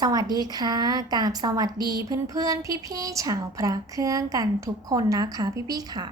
สวัสดีค่ะกาบสวัสดีเพื่อนๆ พี่ๆชาวพระเครื่องกันทุกคนนะคะพี่ๆขา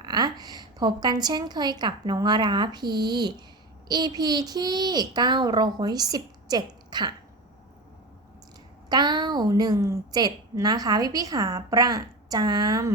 พบกันเช่นเคยกับน้องราพี EP ที่ 917 ค่ะ 917 นะคะพี่ๆขาประจ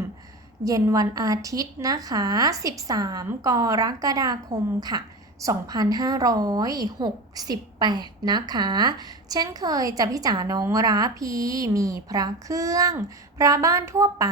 ำเย็นวันอาทิตย์นะคะ 13 กรกฎาคมค่ะ 2568 นะคะ เช่นเคยจะพี่จ๋าน้องราพีมีพระเครื่อง พระบ้านทั่วไป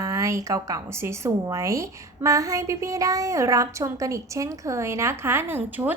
เก่าๆสวยๆ มาให้พี่ๆได้รับชมกันอีกเช่นเคยนะคะ 1 ชุด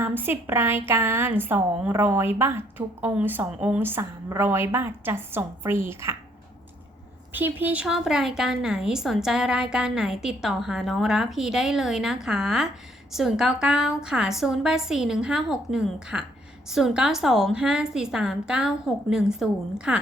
30 รายการ 200 บาททุกองค์ 2 องค์ 300 บาทจัดส่งฟรีค่ะพี่ๆชอบรายการไหนสนใจรายการไหนติดต่อหาน้องราพีได้เลยนะคะ 099 ค่ะ 084151ค่ะ 0925439610 ค่ะ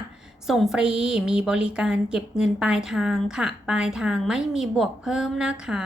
ส่งฟรีมีบริการเก็บเงินปลายทางค่ะ ปลายทางไม่มีบวกเพิ่มนะคะ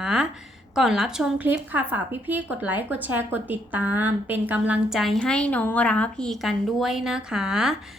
ก่อนรับชมคลิปค่ะ ฝากพี่ๆ กดไลค์ กดแชร์ กดติดตาม เป็นกำลังใจให้น้องราพีกันด้วยนะคะ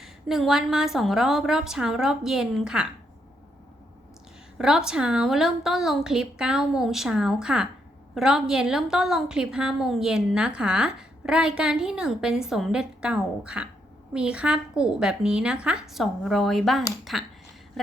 1 วันมา2รอบรอบเช้ารอบเย็นค่ะ รอบเช้าเริ่มต้นลงคลิป9โมงเช้าค่ะ รอบเย็นเริ่มต้นลงคลิป5โมงเย็นนะคะ รายการที่ 1 เป็นสมเด็จเก่าค่ะ มีคาบกุแบบนี้นะคะ 200 บาทค่ะ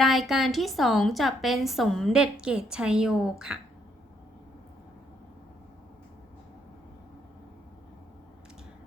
รายการที่ 2 จะเป็นสมเด็จเกตชัยโยค่ะ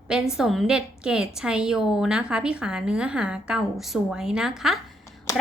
เป็นสมเด็จเกตชัยโยนะคะ พี่ขาเนื้อหาเก่าสวยนะคะ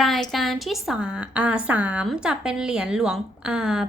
รายการที่สาาสามจะเป็นเหรียญหลวง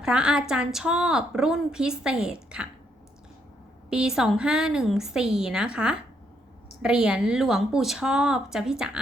พระอาจารย์ชอบรุ่นพิเศษค่ะ ปี 2514 นะคะ เหรียญหลวงปู่ชอบจะพี่จ๋า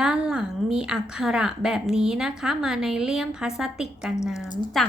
ด้านหลังมีอักขระแบบนี้นะคะ มาในเลี่ยมพลาสติกกันน้ำจ้ะ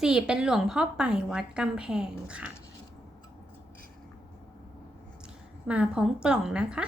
สี่เป็นหลวงพ่อไปวัดกำแพงค่ะ มาพร้อมกล่องนะคะ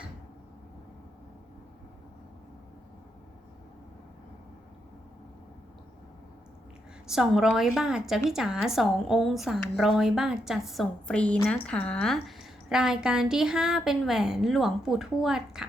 200 บาทจะพี่จ๋า2องค์ 300 บาทจัดส่งฟรีนะคะ รายการที่ 5 เป็นแหวนหลวงปู่ทวดค่ะ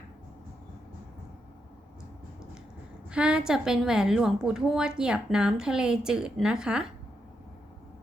5 จะเป็นแหวนหลวงปู่ทวดเหยียบน้ำทะเลจืดนะคะ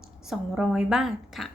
200 บาทค่ะ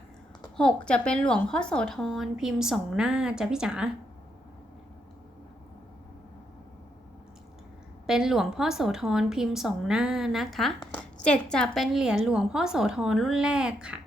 6 จะเป็นหลวงพ่อโสธรพิมพ์สองหน้าจะพี่จ๋าเป็นหลวงพ่อโสธรพิมพ์สองหน้านะคะ 7 จะเป็นเหรียญหลวงพ่อโสธรรุ่นแรกค่ะ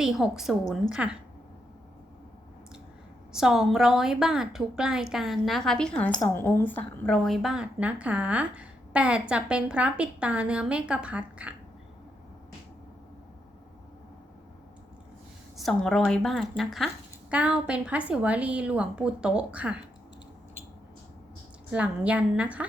2460 ค่ะ 200 บาททุกรายการนะคะพี่ขา2องค์ 300 บาทนะคะ 8 จะเป็นพระปิดตาเนื้อเมกพัดค่ะ 200 บาทนะคะ 9 เป็นพระศิวลีหลวงปู่โตะค่ะ หลังยันนะคะ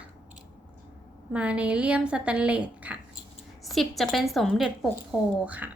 มาในเลี่ยมสแตนเลสค่ะ 10 จะเป็นสมเด็จปกโพค่ะ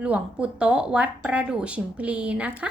หลวงปู่โตะวัดประดู่ฉิมพลีนะคะ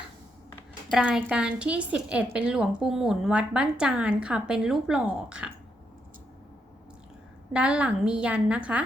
รายการที่ 11 เป็นหลวงปู่หมุนวัดบ้านจานค่ะ เป็นรูปหล่อค่ะ ด้านหลังมียันนะคะ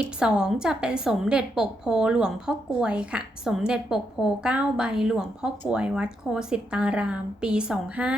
12 จะเป็นสมเด็จปกโพหลวงพ่อกวยค่ะ สมเด็จปกโพ9ใบหลวงพ่อกวยวัดโคสิตาราม ปี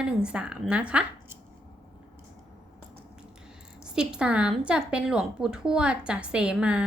2513 นะคะ 13 จะเป็นหลวงปู่ทวดจากเสมา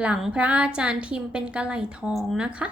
หลังพระอาจารย์ทิมเป็นกระไหลทองนะคะ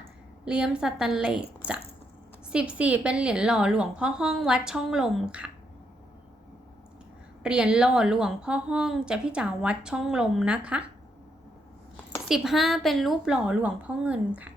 เลี่ยมสแตนเลสจ้ะ14 เป็นเหรียญหล่อหลวงพ่อห้องวัดช่องลมค่ะ เรียญหล่อหลวงพ่อห้องจะพี่จ๋าวัดช่องลมนะคะ15เป็นรูปหล่อหลวงพ่อเงินค่ะ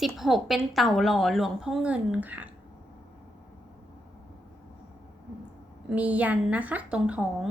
16เป็นเต่าหล่อหลวงพ่อเงินค่ะ มียันนะคะตรงท้อง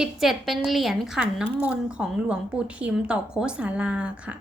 17 เป็นเหรียญขันน้ำมนต์ของหลวงปู่ทิมต่อโคสาลาค่ะ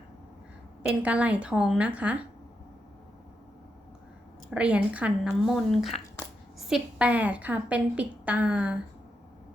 เป็นกระไหลทองนะคะ เหรียญขันน้ำมนต์ค่ะ 18 ค่ะ เป็นปิดตา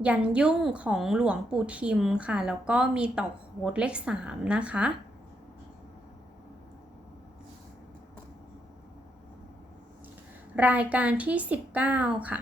ยันยุ่งของหลวงปู่ทิมค่ะ แล้วก็มีต่อโคดเลข 3 นะคะ รายการที่ 19 ค่ะ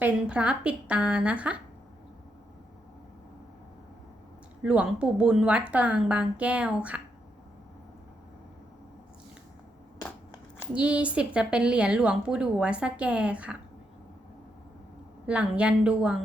เป็นพระปิดตานะคะ หลวงปู่บุญวัดกลางบางแก้วค่ะ20จะเป็นเหรียญหลวงปู่ดูวัดสะแกค่ะ หลังยันดวง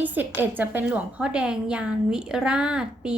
21จะเป็นหลวงพ่อแดงยานวิราชปี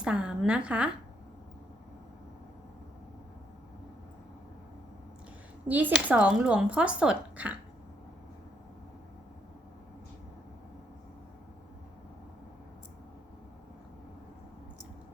03นะคะ 22 หลวงพ่อสดค่ะ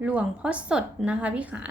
หลวงพ่อสดนะคะพี่ขา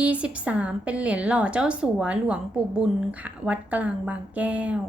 23 เป็นเหรียญหล่อเจ้าสัวหลวงปู่บุญค่ะ วัดกลางบางแก้ว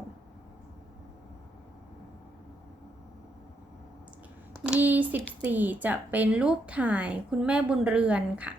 24 จะเป็นรูปถ่ายคุณแม่บุญเรือนค่ะ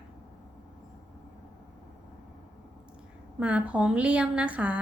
มาพร้อมเลี่ยมนะคะ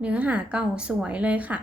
เนื้อหาเก่าสวยเลยค่ะ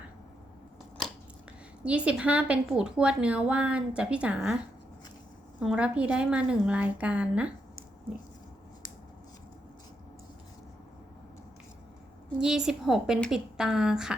25 เป็นปูดทวดเนื้อว่านจ้ะพี่จ๋าน้องรับพี่ได้มาหนึ่งรายการนะ26เป็นปิดตาค่ะ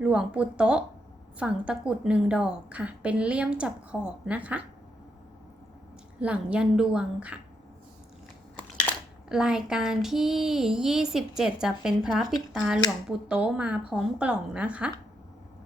หลวงปูโต๊ะฝังตะกุดหนึ่งดอกค่ะ เป็นเลี่ยมจับขอบนะคะ หลังยันดวงค่ะ รายการที่ 27 จะเป็นพระปิดตาหลวงปู่โตมาพร้อมกล่องนะคะ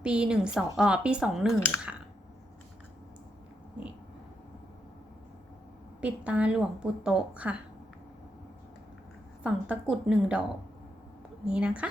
ปี1 2อ๋อปี 21 ค่ะ ปิดตาหลวงปู่โตค่ะ ฝั่งตะกุดหนึ่งดอก นี้นะคะ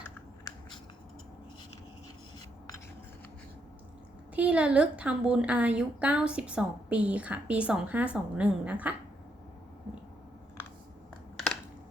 ที่ระลึกทำบุญอายุ 92 ปีค่ะ ปี 2521 นะคะ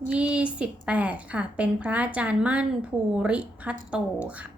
28 ค่ะ เป็นพระอาจารย์มั่นภูริพัตโตค่ะ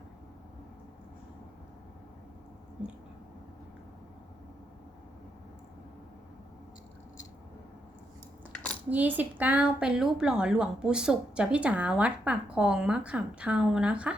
29 เป็นรูปหล่อหลวงปู่สุขจะพี่จ๋าวัดปากคลองมะขามเทานะคะ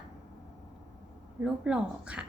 รูปหล่อค่ะ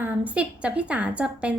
30จะพี่จ๋าจะเป็น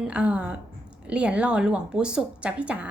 เหรียญหล่อหลวงปู่สุขจะพี่จ๋า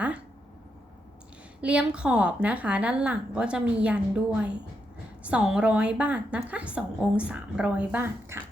เลี่ยมขอบนะคะ ด้านหลังก็จะมียันด้วย 200 บาทนะคะ 2 องค์ 300 บาทค่ะ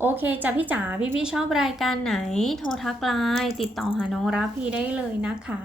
โอเคจ้ะพี่จ๋าพี่พี่ชอบรายการไหน โทรทักไลน์ติดต่อหาน้องรับพี่ได้เลยนะคะ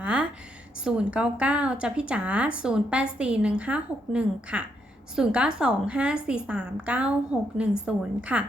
099จ้ะพี่จ๋า084151ค่ะ 0925439610 ค่ะ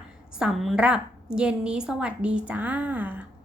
สำหรับ เย็นนี้สวัสดีจ้า